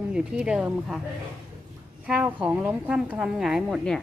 มอยู่ที่เดิมค่ะ ข้าวของล้มคว่ำคลำหงายหมดเนี่ย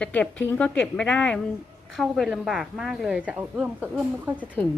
จะเก็บทิ้งก็เก็บไม่ได้ มันเข้าไปลำบากมากเลย จะเอาเอื้อมก็เอื้อมไม่ค่อยจะถึง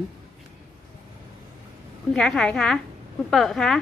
คุณแขขายคะคุณเปิดคะ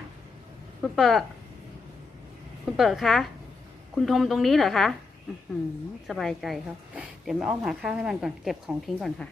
คุณเปิดคุณเปิดคะคุณทมตรงนี้เหรอคะอืสบายใจครับ เดี๋ยวแม่อ้อมหาข้าวให้มันก่อน เก็บของทิ้งก่อนค่ะ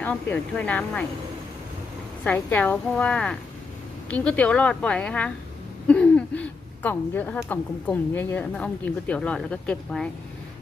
ม่อ้อมเปลี่ยนถ้วยน้ำใหม่ ใส่แจวเพราะว่า กินก๋วยเตี๋ยวหลอดบ่อยนะคะ กล่องเยอะค่ะกล่องกลมๆเยอะๆแม่อ้อมกินก๋วยเตี๋ยวหลอดแล้วก็เก็บไว้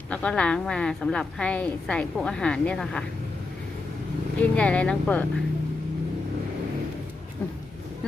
แล้วก็ล้างมาสำหรับให้ใส่พวกอาหารเนี่ยแหละค่ะ กินใหญ่เลยนางเปิด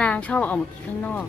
นางชอบออกมากินข้างนอก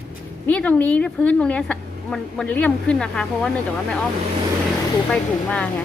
นี่ตรงนี้เนี่ยพื้นตรงเนี้ยสะมันมันเลี่ยมขึ้นนะคะ เพราะว่าเนื่องจากว่าแม่อ้อมถูไปถูมาไง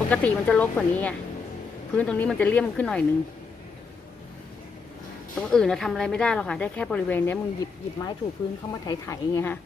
ปกติมันจะลกกว่านี้ไงพื้นตรงนี้มันจะเลี่ยมขึ้นหน่อยนึง ตรงอื่นเนะทำอะไรไม่ได้หรอกค่ะ ได้แค่บริเวณเนี้ยมึงหยิบหยิบไม้ถูพื้นเข้ามาไถๆไงฮะ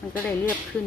มันก็เลยเรียบขึ้น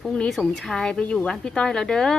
พรุ่งนี้สมชายไปอยู่บ้านพี่ต้อยแล้วเด้อ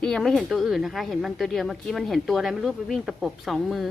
นี่ยังไม่เห็นตัวอื่นนะคะ เห็นมันตัวเดียวเมื่อกี้มันเห็นตัวอะไรไม่รู้ไปวิ่งตะปบสองมือ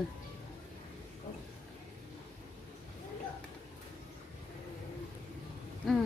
อืม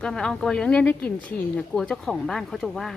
ก็ไม่เอาก็เลี้ยงเนี่ยได้กลิ่นฉี่เนี่ยกลัวเจ้าของบ้านเขาจะว่า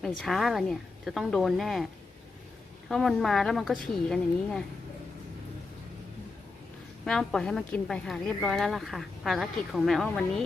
ไม่ช้าละเนี่ย จะต้องโดนแน่ เพราะมันมาแล้วมันก็ฉี่กันอย่างนี้ไงแม่อ้อมปล่อยให้มันกินไปค่ะ เรียบร้อยแล้วล่ะค่ะ ภารกิจของแม่อ้อมวันนี้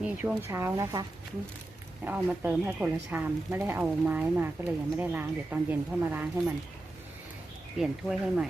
นี่ช่วงเช้านะคะแม่อ้อมมาเติมให้คนละชาม ไม่ได้เอาไม้มาก็เลยยังไม่ได้ล้างเดี๋ยวตอนเย็นค่อยมาล้างให้มัน เปลี่ยนถ้วยให้ใหม่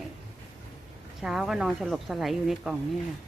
เช้าก็นอนสลบสลายอยู่ในกล่องนี่ค่ะ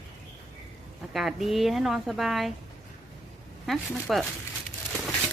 อากาศดีนะนอนสบายฮะมันเปิด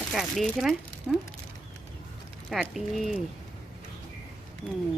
อากาศดีใช่ไหมหึ กาศดีอืม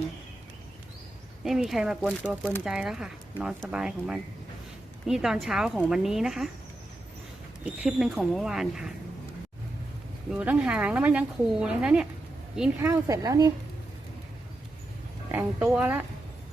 ไม่มีใครมากวนตัวกวนใจแล้วค่ะ นอนสบายของมัน นี่ตอนเช้าของวันนี้นะคะ อีกคลิปหนึ่งของเมื่อวานค่ะ อยู่ตั้งห่างแล้วมันยังคูเลยนะเนี่ย กินข้าวเสร็จแล้วนี่ แต่งตัวแล้ว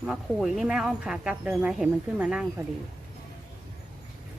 มาคุยนี่แม่อ้อมขากลับเดินมาเห็นมันขึ้นมานั่งพอดี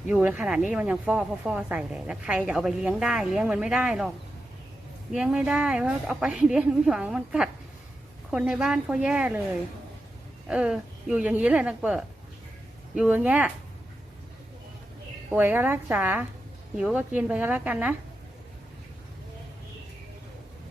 อยู่ในขนาดนี้มันยังฟอฟ้อฟอใส่เลย แล้วใครจะเอาไปเลี้ยงได้ เลี้ยงมันไม่ได้หรอก เลี้ยงไม่ได้เพราะเอาไปเลี้ยงหวังมันกัด คนในบ้านเขาแย่เลย เออ อยู่อย่างนี้เลยนักเปิดอยู่อย่างเงี้ยป่วยก็รักษา หิวก็กินไปก็แล้วกันนะ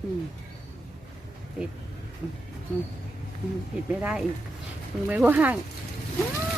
อืมปิดปิดไม่ได้อีกมือไม่ว่าง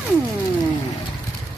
อืม